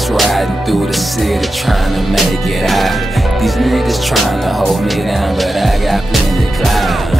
just riding through the city trying to make it out. These niggas trying to hold me down, but I got plenty clout.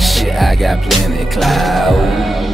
Shit, I got plenty clout.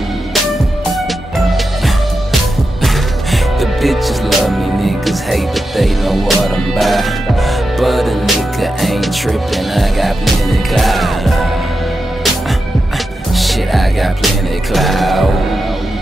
The bitches love me, niggas hate, but they know what I'm about. But a nigga ain't trippin', I got plenty clout. Shit, I got plenty clout.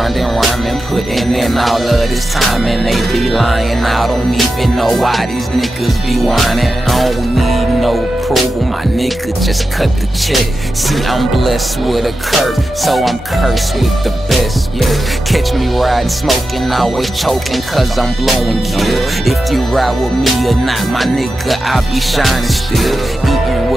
Grinding, rhyming, putting in all of this time and they be lying. I don't even know why these niggas be whining. I don't need no approval, my nigga just cut the check. See, I'm blessed with a curse, so I'm cursed with the best. Yeah, catch me riding, smoking, always choking, cause I'm blowing kill. If you ride with me or not, my nigga, I'll be shining still.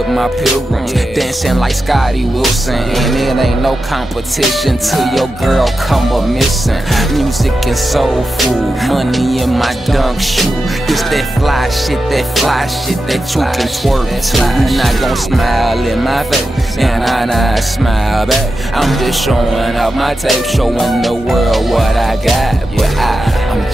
With my pilgrims, dancing like Scotty Wilson, and it ain't no competition till your girl come up missing. Music and soul food, money in my dunk shoe. This that fly shit, that fly shit that you can twerk to. You not gon' smile in my face, and I not smile back. I'm just showing out my tape, showing the world what I got. But I, I'm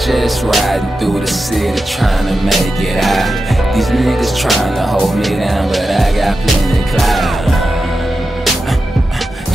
just riding through the city trying to make it out. These niggas trying to hold me down, but I got plenty clout.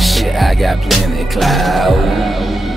Shit, I got plenty clout.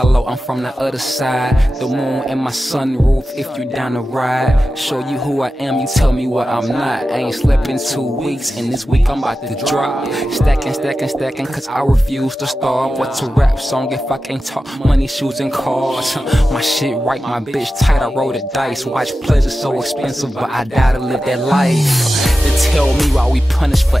I'm from the other side. The moon and my sunroof, if you down to ride. Show you who I am, you tell me what I'm not. I ain't slept in two weeks, and this week I'm about to drop. Stacking, stacking, stacking, cause I refuse to starve. What's a rap song if I can't talk money, shoes, and cars? My shit right, my bitch tight, I roll the dice. Watch pleasure so expensive, but I die to live that life. They tell me why we punish for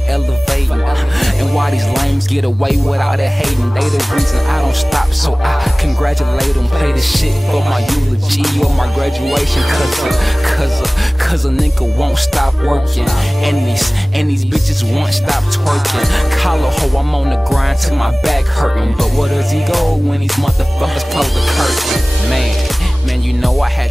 elevating, and why these lames get away without it hating. They the reason I don't stop, so I congratulate them. Play this shit for my eulogy or my graduation, cause a, cause a, cause a nigga won't stop working. And these, and these bitches won't stop twerking. Collar ho, I'm on the grind till my back hurting. But where does he go when these motherfuckers close the curtain? Man. Man, you know I had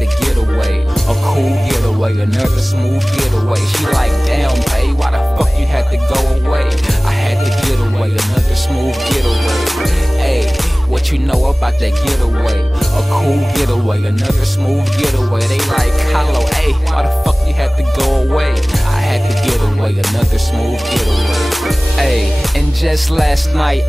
to get away. A cool getaway, another smooth getaway. She like, damn, babe, why the fuck you had to go away? I had to get away, another smooth getaway. Hey, what you know about that getaway? A cool getaway, another smooth getaway. They like, Hollow, hey, why the fuck you had to go away? I had to get away, another smooth getaway. Hey, and just last night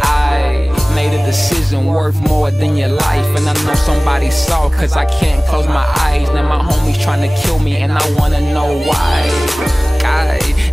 I made a decision worth more than your life. And I know somebody saw, cause I can't close my eyes. Now my homies trying to kill me, and I wanna know why.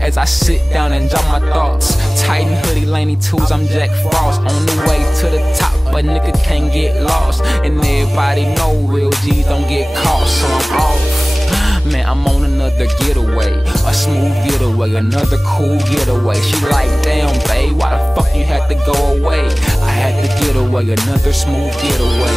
As I sit down and jot my thoughts. Titan hoodie, Laney tools, I'm Jack Frost. On the way to the top, but nigga can't get lost. And everybody know real G's don't get caught, so I'm off. Man, I'm on another getaway. A smooth getaway, another cool getaway. She like, damn, babe, why the fuck you had to go away? I had to get away, another smooth getaway.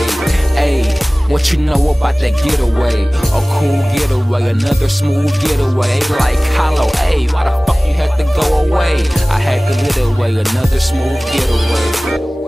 Hey, what you know about that getaway? A cool getaway, another smooth getaway. Like, hollow, hey, why the fuck you had to go away? I had to get away, another smooth getaway.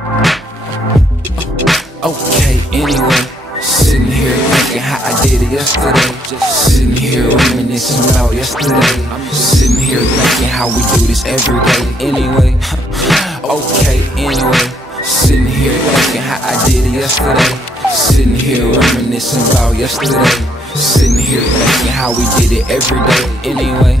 Reminiscing about yesterday. Sitting here thinking how we did it every day. Anyway,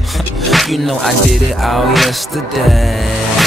you know I did it all yesterday.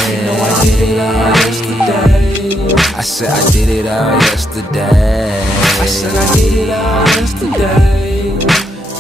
You know I did it all yesterday. I said I did it all yesterday. I said I did it all yesterday.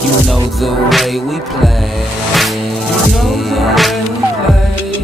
You know the way we play.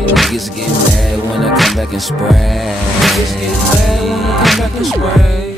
Niggas get mad when I come back and spray. Niggas get mad when I come back and spray.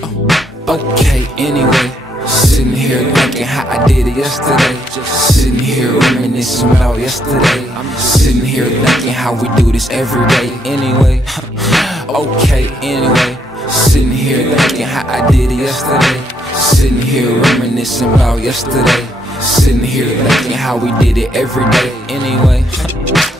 Okay, anyway. Sitting here thinking how I did it yesterday. Sitting here reminiscing about yesterday. Sitting here thinking how we do this every day. Anyway, okay, anyway. Sitting here thinking how I did it yesterday. Sitting here reminiscing about yesterday. Sitting here thinking how we did it every day. Anyway.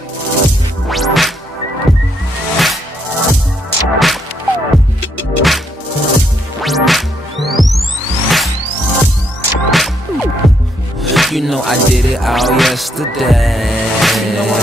yesterday.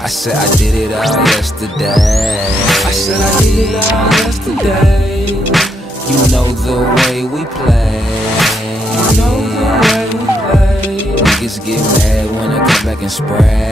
I said I did it all yesterday. I said I did it all yesterday. You know the way we play. You know the way we play. Niggas get mad when I come back and spray.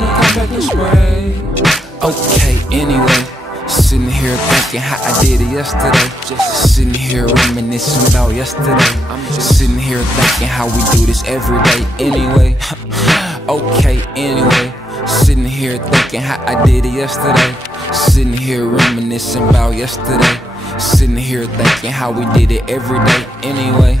Thinking how I did it yesterday. Just sitting here reminiscing about yesterday. I'm just sitting here thinking how we do this every day. Anyway, okay, anyway. Sitting here thinking how I did it yesterday. Sitting here reminiscing about yesterday. Sitting here thinking how we did it every day. Anyway.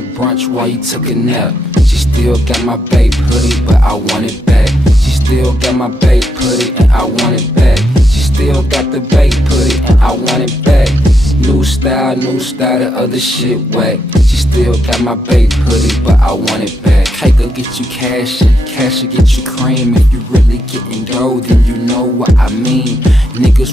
to brunch while you took a nap. She still got my babe hoodie, but I want it back. She still got my babe hoodie, and I want it back. She still got the babe hoodie, and I want it back. New style, new style, the other shit whack. She still got my babe hoodie, but I want it back. Cake will get you cash, and cash will get you cream. If you really getting gold, then you know what I mean. Niggas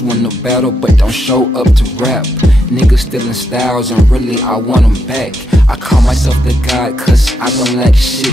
wanna battle, but don't show up to rap. Niggas stealing styles, and really I want them back. I call myself the god, cause I don't lack shit.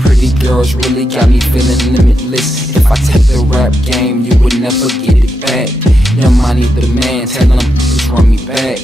Pretty girls really got me feeling limitless. If I take the rap game, you would never get it back. Young money, the man, tell them just run me back.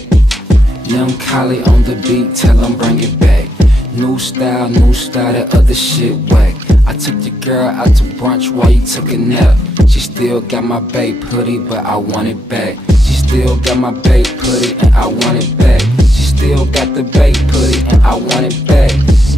Young Collie on the beat, tell him bring it back. New style, new style, that other shit whack. I took the girl out to brunch while you took a nap. She still got my babe hoodie, but I want it back. She still got my babe hoodie, and I want it back. She still got the babe hoodie, and I want it back.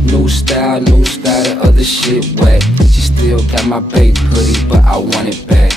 New style, new style, the other shit whack. She still got my babe hoodie, but I want it back.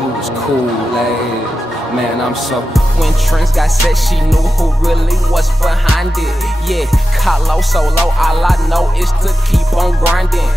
You was cool ass. Man, I'm so. When trends got set, she knew who really was behind it. Yeah, Kaloh solo, all I know is to keep on grinding.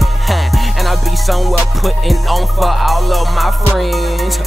And I be somewhere putting on for all of my friends.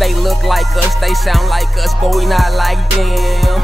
They look like us, they sound like us, but we not like them.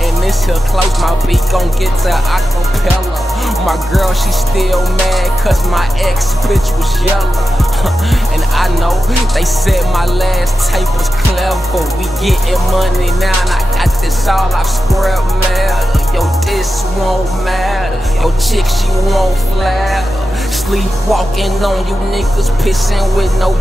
And this here close, my beat gon' get to acapella. My girl, she still mad, cause my ex bitch was yellow. And I know they said my last tape was clever. We getting money now, and I got this all off square matter. Yo, this won't matter. Yo, chick, she won't flatter. Sleepwalking on you niggas, pissing with no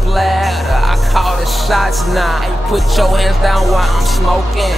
bladder. I call the shots now. Hey, put your hands down while I'm smoking.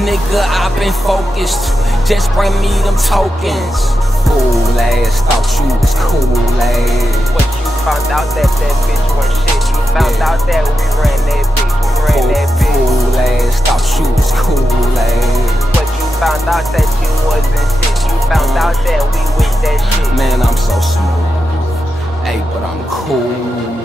Nigga, I've been focused. Just bring me them tokens. Fool ass, thought you was cool ass. What you found out that that bitch was shit. You found Yeah. out that we ran that bitch. We ran that bitch. Fool ass, thought you was cool ass. But you found out that you wasn't shit. You found out that we with that shit. Man, I'm so smooth. Hey, but I'm cool.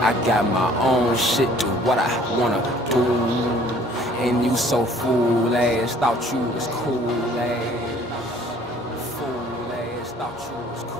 I got my own shit, do what I wanna do. And you so fool ass, thought you was cool ass. Ass, you. Cool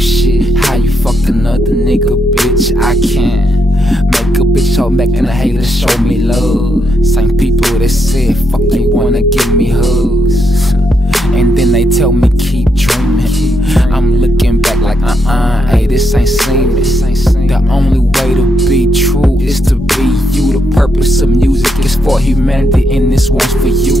for humanity, and this one's for you.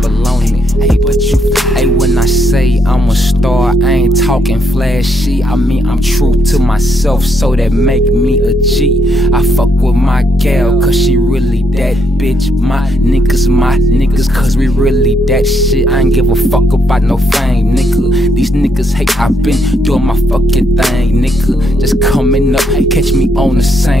Ain't give a fuck about no fame, nigga. These niggas hate, i been doing my fucking thing, nigga. Just coming up, catch me on the same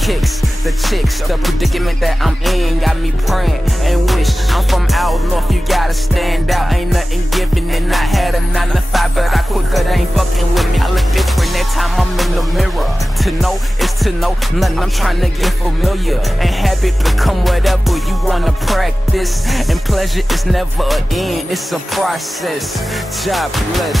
process. Job bless.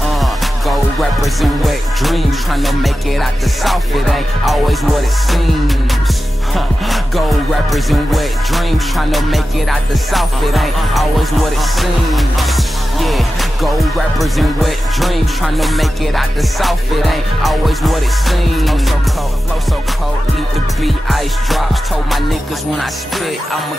Uh, go represent wet dreams. Trying to make it out the south, it ain't always what it seems. Huh. Go represent wet dreams. Trying to make it out the south, it ain't always what it seems. Yeah, go represent wet dreams. Trying to make it out the south, it ain't always what it seems. Flow so cold, flow so cold, leave the beat, ice drops. Told my niggas when I spit, I'ma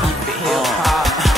keep it hip hop.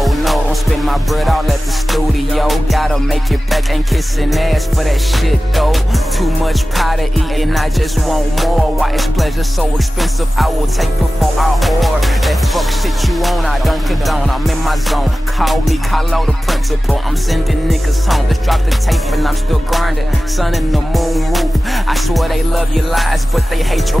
No, don't spend my bread all at the studio. Gotta make it back, ain't kissing ass for that shit though. Too much pie to eat and I just want more. Why is pleasure so expensive? I will take before I hoard. That fuck shit you on, I don't condone. I'm in my zone. Call me Kaloh the principal. I'm sending niggas home. Let's drop the tape and I'm still grinding. Sun in the moon roof. I swear they love your lies, but they hate your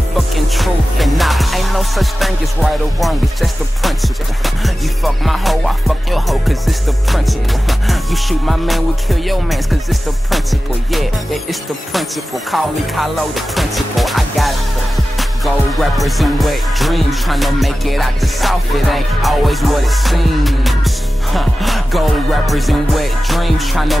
fucking truth. And nah, ain't no such thing as right or wrong. It's just the principle. You fuck my hoe, I fuck your hoe, cause it's the principle. You shoot my man, we kill your mans, cause it's the principle. Yeah, it's the principle. Call me Kaloh, the principle. I got it. Go represent wet dreams, trying to make it out the south. It ain't always what it seems. Go represent wet dreams, trying to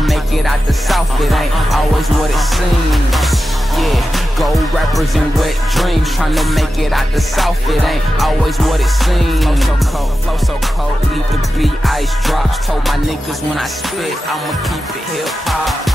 make it out the south. It ain't always what it seems. Yeah, go represent wet dreams, trying to make it out the south. It ain't always what it seems. Flow so cold, flow so cold, leave the beat, ice drops. Told my niggas when I spit, I'ma keep it hip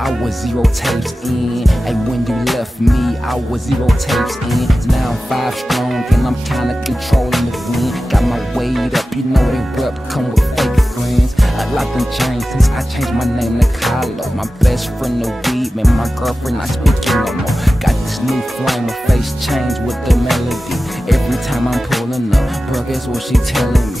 I was zero tapes in. Now I'm five strong and I'm kinda controlling the wind. Got my weight up, you know they rep come with fake friends. A lot done changed since I changed my name to Kaloh. My best friend the weed, man, my girlfriend not speaking no more. Got this new flame, my face changed with the melody. Every time I'm pulling up, bro, guess what she telling me?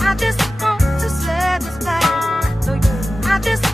I just want to satisfy. I just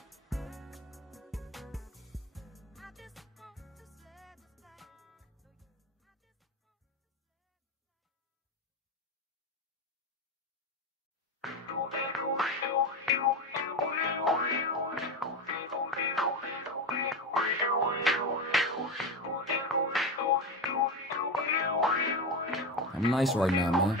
nice right now, man.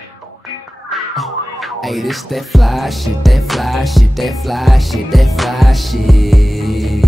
Hey, this that fly shit, that fly shit, that fly shit, that fly shit.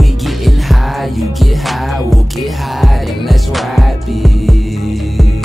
We getting high, you get high, we'll get high, and let's ride, bitch.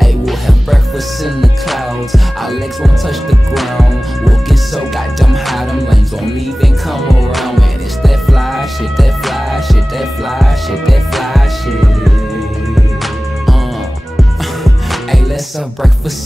Hey, we'll have breakfast in the clouds, our legs won't touch the ground. We'll get so goddamn high, them lanes won't even come around, man. It's that fly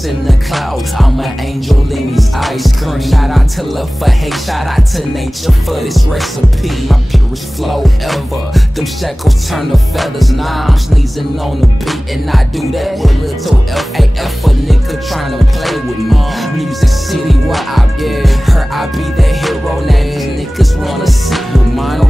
in the clouds. I'm an angel in these ice cream. Shout out to love for hate, shout out to nature for this recipe. My purest flow ever. Them shackles turn to feathers. Nah, I'm sneezing on the beat, and I do that with little F A F a nigga trying to play with me. Music City, where I yeah, her I be the hero. Now these niggas wanna sit with mine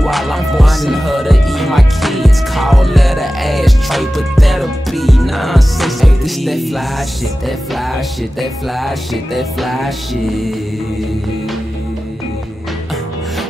Meanwhile, I'm forcing her to eat my kids. Call that a ashtray, but that'll be nonsense. Hey, this that fly shit, that fly shit, that fly shit, that fly shit.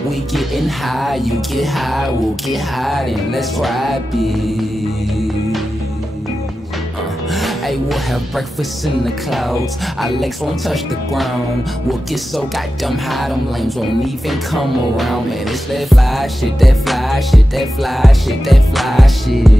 We getting high, you get high, we'll get high, then let's ride, bitch. We'll have breakfast in the clouds. Our legs won't touch the ground. We'll get so goddamn high, them lanes won't even come around. Man, it's that fly shit, that fly shit, that fly shit, that fly shit.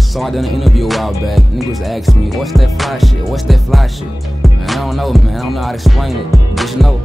So I done an interview a while back. Niggas asked me, what's that fly shit? What's that fly shit? Man, I don't know, man. I don't know how to explain it. Just know.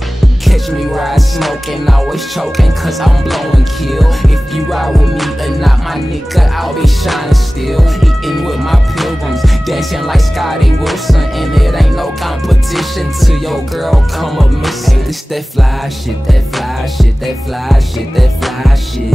Catch me ride smoking, always choking, cause I'm blowing kill. If you ride with me or not, my nigga, I'll be shining still. Eating with my pilgrims, dancing like Scotty Wilson, and it ain't no competition to your girl come up missing. Hey, this that fly shit, that fly shit, that fly shit, that fly shit.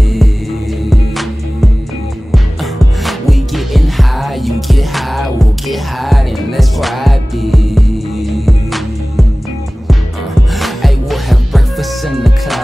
We getting high, you get high, we'll get high, then let's ride.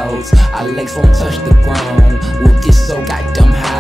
Clouds. Our legs won't touch the ground. We'll get so goddamn high,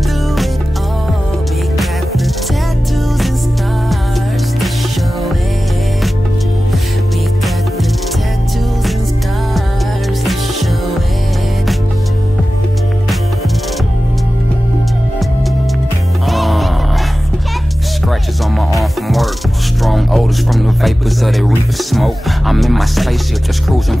spaceship, just cruising,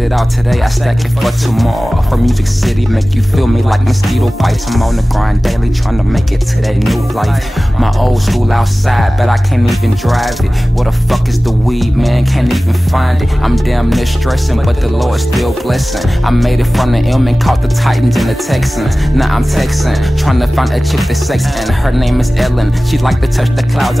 it out today, I stack it for tomorrow. From Music City, make you feel me like mosquito bites. I'm on the grind daily, trying to make it to that new life. My old school outside, but I can't even drive it. What the fuck is the weed, man? Can't even find it. I'm damn near stressing, but the Lord still blessing. I made it from the and caught the Titans and the Texans. Now I'm texting, trying to find a chick that's sex, and her name is Ellen. She like to touch the clouds.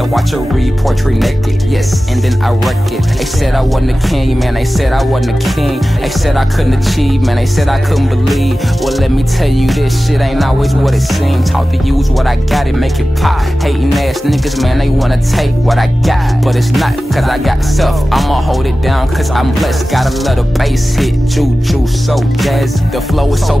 I watch her read poetry naked. Yes, and then I wreck it. They said I wasn't a king, man. They said I wasn't a king. They said I couldn't achieve, man, they said I couldn't believe. Well, let me tell you this shit ain't always what it seems. Taught to use what I got and make it pop. Hating ass niggas, man, they wanna take what I got. But it's not cause I got stuff. I'ma hold it down cause I'm blessed. Gotta little bass hit, juju, so jazz. The flow is so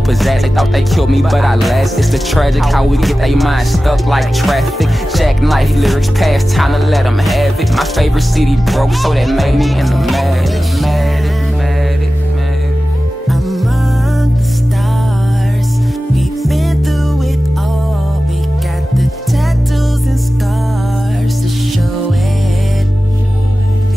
possessed, they thought they killed me, but I last. It's the tragic how we get they mind stuck like traffic. Jackknife lyrics past time to let them have it. My favorite city broke, so that made me in the mad.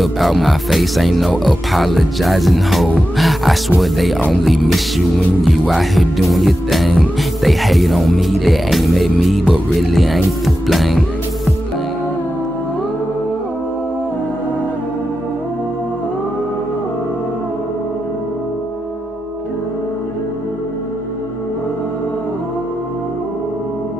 up out my face, ain't no apologizing, ho. I swear they only miss you when you out here doing your thing. They hate on me, they ain't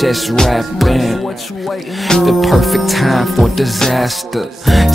just rapping. The perfect time for disaster.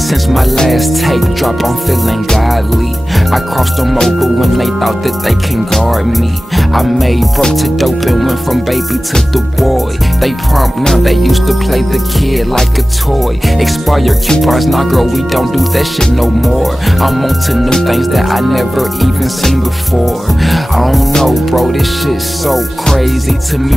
Since my last tape drop, I'm feeling godly. I crossed them over when they thought that they can guard me. I made broke to dope and went from baby to the boy. They prompt now, they used to play the kid like a toy. Expire coupons, nah girl, we don't do that shit no more. I'm on to new things that I never even seen before. I don't know, bro, this shit's so crazy. To me,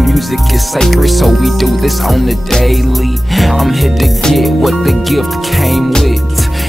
music is sacred, so we do this on the daily. I'm here to get what the gift came with.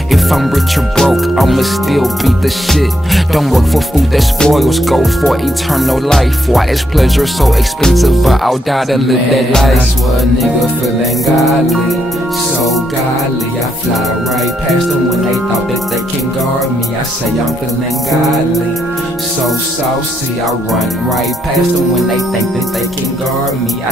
If I'm rich or broke, I'ma still be the shit. Don't work for food that spoils, go for eternal life. Why is pleasure so expensive? But I'll die to live that life. That's what a nigga feeling godly, so godly. I fly right past them when they thought that they can guard me. I say I'm feeling godly, so saucy. I run right past them when they think that they can guard me. I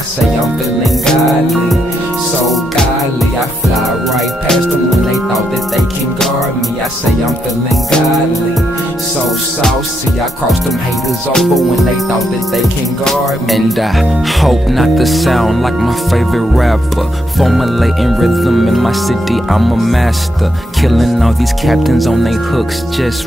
say I'm feeling godly, so godly. I fly right past them when they thought that they can guard me. I say I'm feeling godly, so saucy. I cross them haters over when they thought that they can guard me. And I hope not to sound like my favorite rapper. Formulating rhythm in my city, I'm a master. Killing all these captains on they hooks, just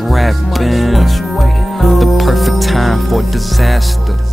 rapping. The perfect time for disaster.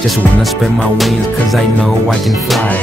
Just wanna spread my wings, cause I know I can fly.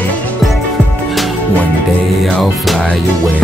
One day I'll fly away.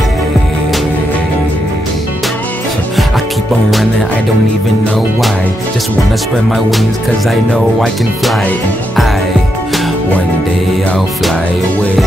I keep on running, I don't even know why. Just wanna spread my wings, cause I know I can fly. And I, one day I'll fly away.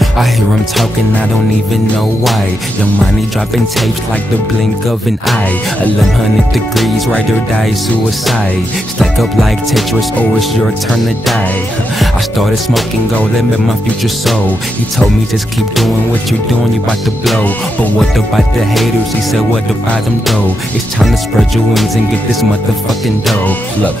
I hear him talking, I don't even know why. Young money dropping tapes like the blink of an eye. 1100 degrees, ride or die, suicide. Stack up like Tetris, or it's your turn to die. I started smoking gold, limit my future soul. He told me just keep doing what you're doing, you about to blow. But what about the haters? He said, what about them though? It's time to spread your wings and get this motherfucking dough. Look,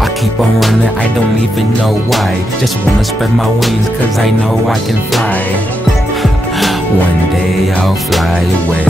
I keep on running, I don't even know why. Just wanna spread my wings, cause I know I can fly. One day I'll fly away.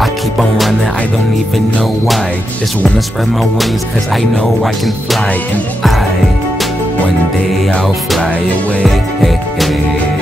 I keep on running, I don't even know why. Just wanna spread my wings, cause I know I can fly. And I, one day I'll fly away. Hey, hey.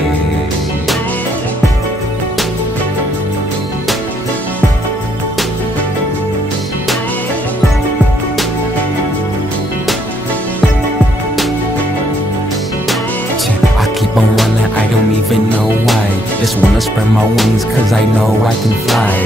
Even know why. Just wanna spread my wings, cause I know I can fly.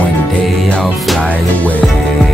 One day I'll fly away.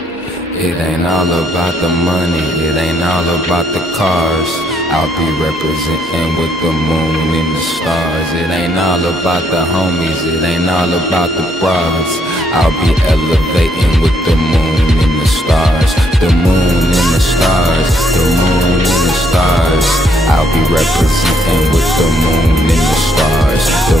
It ain't all about the money, it ain't all about the cars. I'll be representing with the moon and the stars. It ain't all about the homies, it ain't all about the bras. I'll be elevating with the moon and the stars. The moon and the stars, the moon and the stars. I'll be representing with the moon and the The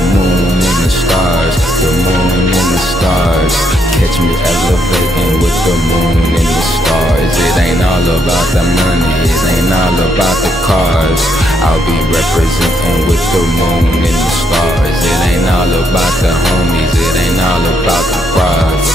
moon and the stars, the moon and the stars. Catch me elevating with the moon and the stars. It ain't all about the money, it ain't all about the cars. I'll be representing with the moon and the stars. It ain't all about the homies, it ain't all about the bras.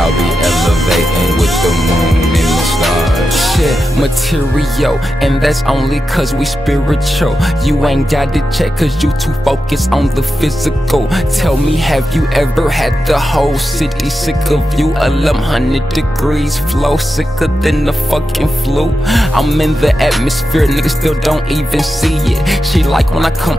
I'll be elevating with the moon and the stars. Shit, material, and that's only cause we spiritual. You ain't got to check cause you too focused on the physical. Tell me, have you ever had the whole city sick of you? 1100 degrees flow, sicker than the fucking flu. I'm in the atmosphere, niggas still don't even see it. She like when I come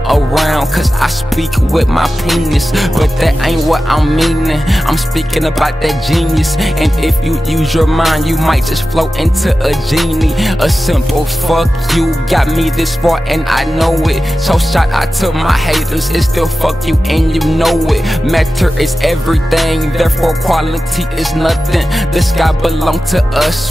around, cause I speak with my penis. But that ain't what I'm meaning. I'm speaking about that genius. And if you use your mind, you might just float into a genie. A simple fuck you got me this far, and I know it. So shout out to my haters, it's still fuck you, and you know it. Matter is everything, therefore quality is nothing. The sky belong to us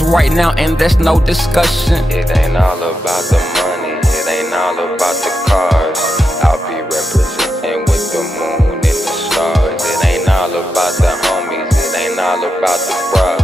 right now, and there's no discussion. It ain't all about the money, it ain't all about the cars. I'll be representing with the moon and the stars. It ain't all about the homies, it ain't all about the bras.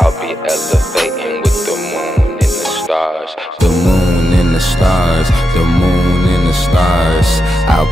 I'll be elevating with the moon and the stars. The moon and the stars, the moon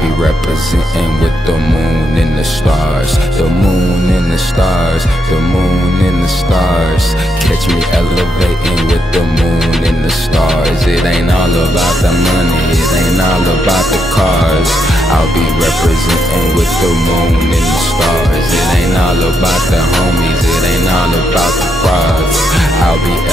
be representing with the moon and the stars. The moon and the stars, the moon and the stars. Catch me elevating with the moon and the stars. It ain't all about the money, it ain't all about the cars. I'll be representing with the moon and the stars. It ain't all about the homies, it ain't all about the bras. I'll be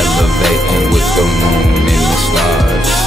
elevating with the moon and the stars.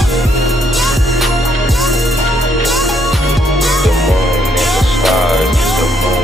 And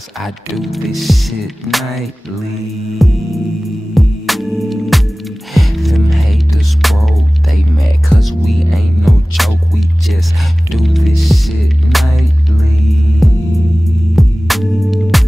cause I do this shit nightly. Them haters, bro, they mad cause we ain't no joke, we just do this shit nightly.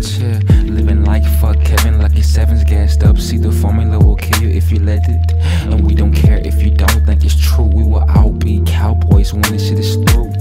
Chill, living like fuck Kevin, lucky sevens gassed up. See the formula will kill you if you let it. And we don't care if you don't think it's true. We will all be cowboys when this shit is through.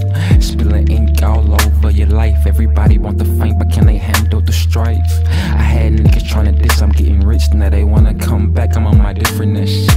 Life. Everybody want the fame, but can they handle the strife? I had niggas trying to diss, I'm getting rich. Now they wanna come back, I'm on my differentness.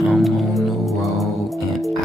I'm on the road and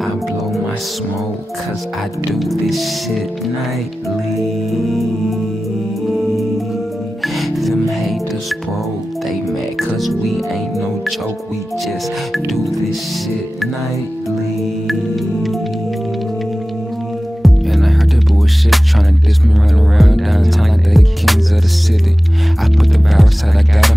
I, I blow my smoke cause I do this shit nightly.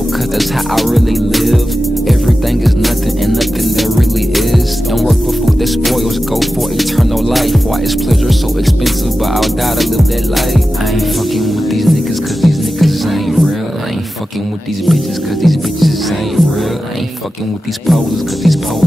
Cause that's how I really live. Everything is nothing and nothing there really is. Don't work for food that spoils, go for eternal life. Why is pleasure so expensive? But I'll die to live that life. I ain't fucking with these niggas cause these niggas ain't real. I ain't fucking with these bitches cause these bitches ain't real. I ain't fucking with these posers cause these posers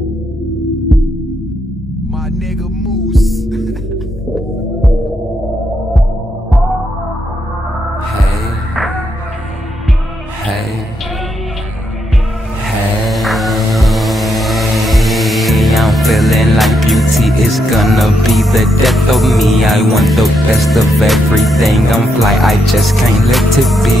beauty is gonna be the death of me. I want the best of everything. I'm fly, I just can't let it be.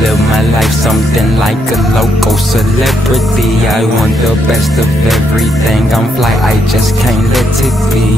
Live my life something like a local celebrity. I want the best of everything. I'm fly, I just can't let it be.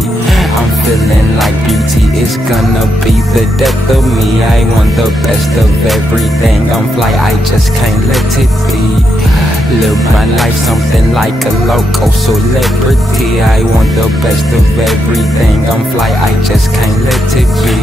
I'm feeling like beauty is gonna be the death of me. I want the best of everything. I'm fly, I just can't let it be. Live my life something like a local celebrity. I want the best of everything. I'm fly, I just can't let it be.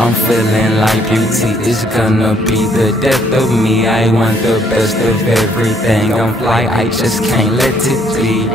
I'm feeling like beauty is gonna be the death of me. I want the best of everything. I'm fly, I just can't let it be.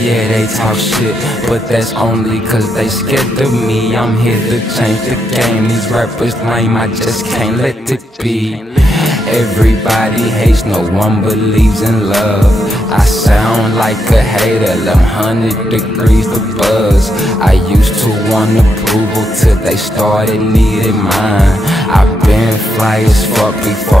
Yeah, they talk shit, but that's only cause they scared of me. I'm here to change the game. These rappers lame, I just can't let it be. Everybody hates, no one believes in love. I sound like a hater, I'm hundred degrees the buzz. I used to want approval till they started needing mine. I've been fly as fuck before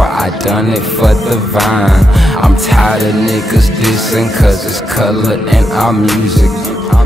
I done it for the vine. I'm tired of niggas dissing cause it's colored in our music.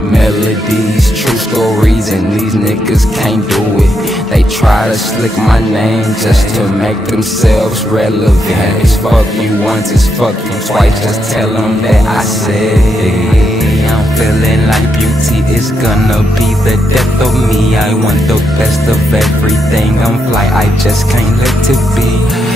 Melodies, true stories, and these niggas can't do it. They try to slick my name just to make themselves relevant. It's fuck you once, it's fuck you twice. Just tell them that I said. I'm feeling like beauty is gonna be the death of me. I want the best of everything. I'm fly, I just can't let it be.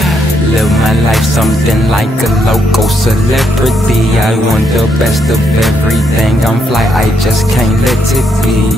Live my life something like a local celebrity. I want the best of everything. I'm fly, I just can't let it be.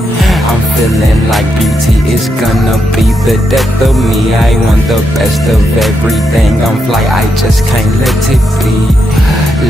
I'm feeling like beauty is gonna be the death of me. I want the best of everything. I'm fly, I just can't let it be.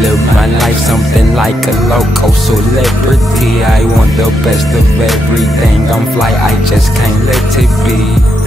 Live my life something like a local celebrity. I want the best of everything. I'm fly, I just can't let it be.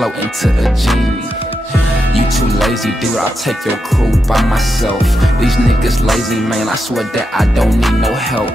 Might into a genie. You too lazy, dude, I'll take your crew by myself. These niggas lazy, man, I swear that I don't need no help.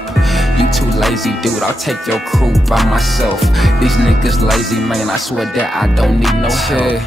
You too lazy, dude, I'll take your crew by myself. These niggas lazy, man, I swear that I don't need no help.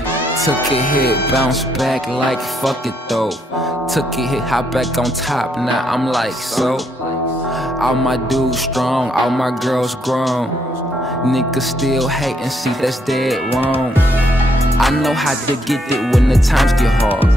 Took a hit, bounced back like fuck it though. Took a hit, hop back on top, now I'm like so. All my dudes strong, all my girls grown. Niggas still hating, see that's dead wrong. I know how to get it when the times get hard.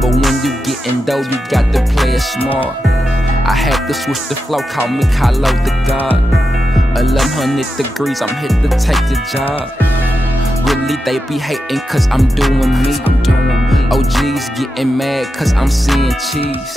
But when you getting dough, you got to play it smart. I had to switch the flow, call me Kaloh the God. 1100 degrees, I'm here to take the job. Really, they be hating cause I'm doing me. OGs getting mad cause I'm seeing cheese.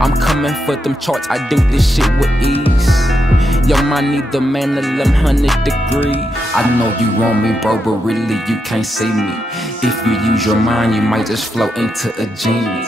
I'm coming for them charts, I do this shit with ease. Yo, my need the man 1100 degrees. I know you want me, bro, but really you can't see me. If you use your mind, you might just float into a genie.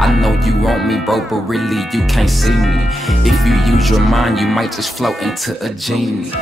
I know you want me, bro, but really you can't see me. If you use your mind, you might just float into a genie.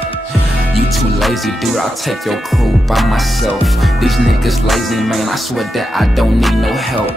You too lazy, dude, I'll take your crew by myself. These niggas lazy, man, I swear that I don't need no help.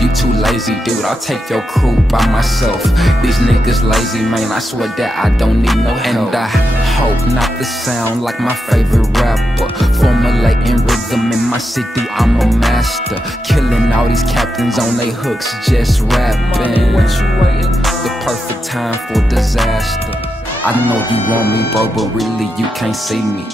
You too lazy, dude, I'll take your crew by myself. These niggas lazy, man, I swear that I don't need no help. And I hope not to sound like my favorite rapper. Formulating rhythm in my city, I'm a master. Killing all these captains on they hooks, just rapping. The perfect time for disaster. I know you want me, bro, but really you can't see me.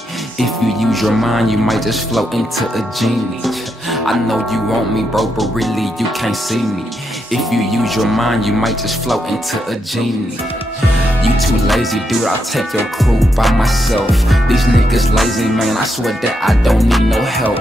If you use your mind, you might just float into a genie. I know you want me, bro, but really you can't see me. If you use your mind, you might just float into a genie. You too lazy, dude, I'll take your crew by myself. These niggas lazy, man, I swear that I don't need no help.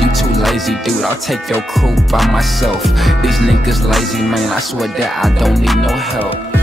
You too lazy, dude, I'll take your crew by myself. These niggas lazy, man, I swear that I don't need no help.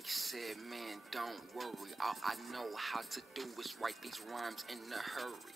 Mike said, man, don't worry. All I know how to do is write these rhymes in a hurry.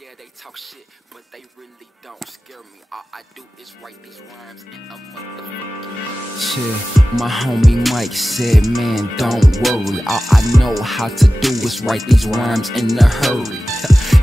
Yeah, they talk shit, but they really don't scare me. All I do is write these rhymes in a motherfucking. Yeah, my homie Mike said, man, don't worry. All I know how to do is write these rhymes in a hurry.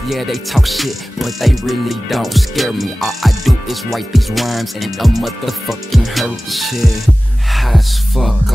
Yeah, they talk shit, but they really don't scare me. All I do is write these rhymes in a motherfucking hurry. Yeah.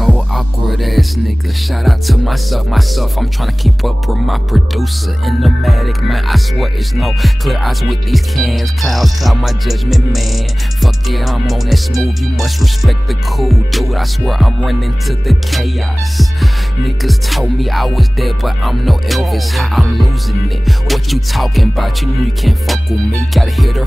Oh awkward ass nigga. Shout out to myself, myself. I'm trying to keep up with my producer in the Matic, man. I swear it's no clear eyes with these cans. Clouds cloud my judgment, man. Fuck yeah, I'm on that smooth. You must respect the cool dude. I swear I'm running to the chaos. Niggas told me I was dead, but I'm no Elvis. I'm losing it. What you talking about? You know you can't fuck with me. Gotta hit her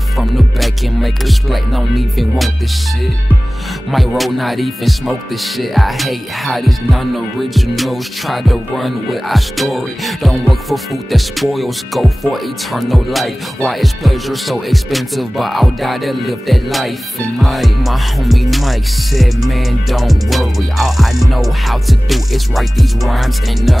from the back and make her splat. Don't even want this shit. Might roll, not even smoke this shit. I hate how these non-originals try to run with our story. Don't work for food that spoils, go for eternal life. Why is pleasure so expensive? But I'll die to live that life. And my my homie Mike said, man, don't worry. All I know how to do is write these rhymes in a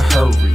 hurry.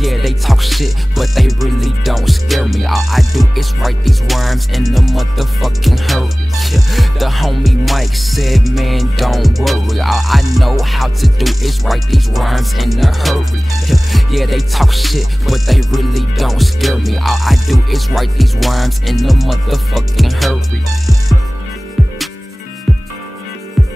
yeah, they talk shit, but they really don't scare me. All I do is write these rhymes in a motherfucking hurry. Yeah, the homie Mike said, man, don't worry. All I know how to do is write these rhymes in a hurry. Yeah, yeah, they talk shit, but they really don't scare me. All I do is write these rhymes in a motherfucking hurry.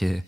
Yeah.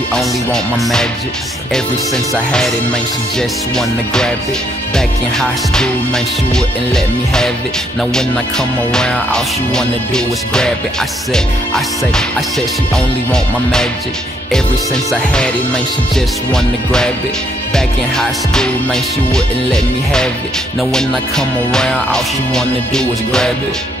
I had it, man, she just wanna grab it. Back in high school, man, she wouldn't let me have it. Now when I come around, all she wanna do is grab it. I said, I said, I said she only want my magic. Ever since I had it, man, she just wanna grab it. Back in high school, man, she wouldn't let me have it. Now when I come around, all she wanna do is grab it.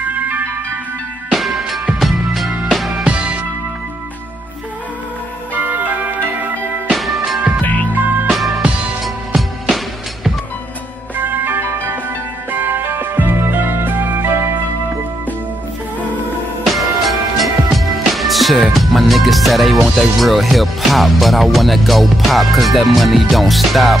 Say they want that real hip hop, but I wanna go pop, cause that money don't stop.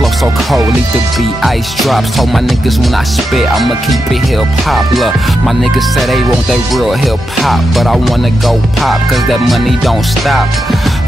Flow so cold, leave the beat ice drops. Told my niggas when I spit, I'ma keep it hip hop. Look, my niggas say they want that real hip hop, but I wanna go pop, cause that money don't stop.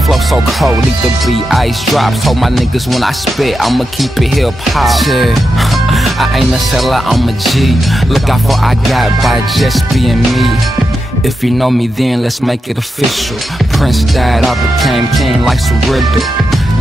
Flow so cold, leave the beat ice drops. Told my niggas when I spit, I'ma keep it hip hop. Shit, I ain't a seller, I'm a G. Look out for I got by just being me. If you know me, then let's make it official. Prince died, I became king like Riddle.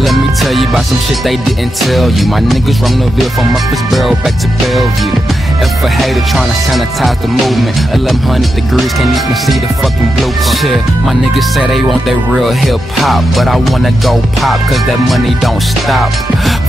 Let me tell you about some shit they didn't tell you. My niggas run the Ville from Murfreesboro back to Bellevue. If a hater tryna sanitize the movement, 1100 degrees, can't even see the fucking blueprint. Shit, my niggas say they want that real hip hop, but I wanna go pop, cause that money don't stop.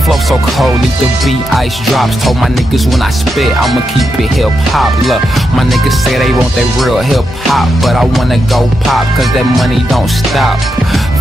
Flow so cold, leave the beat ice drops. Told my niggas when I spit, I'ma keep it hip hop. Look, my niggas say they want that real hip hop, but I wanna go pop, cause that money don't stop.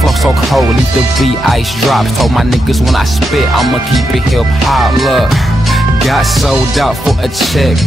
Flow so cold, leave the beat ice drops. Told my niggas when I spit, I'ma keep it hip hop. Look, got sold out for a check.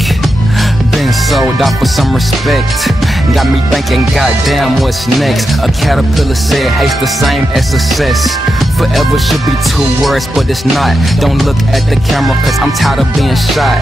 Been sold out for some respect. Got me thinking, goddamn, what's next? A caterpillar said, hate's the same as success. Forever should be two words, but it's not. Don't look at the camera, cause I'm tired of being shot.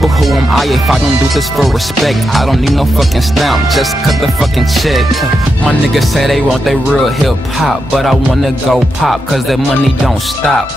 But who am I if I don't do this for respect? I don't need no fucking stamp, just cut the fucking check. My niggas say they want that real hip hop, but I wanna go pop, cause that money don't stop.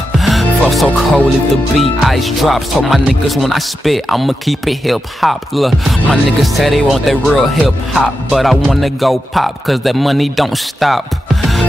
Flow so cold, if the beat ice drops. Told my niggas when I spit, I'ma keep it hip hop. Look, my niggas say they want that real hip hop, but I wanna go pop, cause that money don't stop.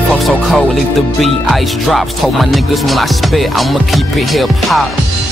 Flow so cold, if the beat ice drops. Told my niggas when I spit, I'ma keep it hip hop.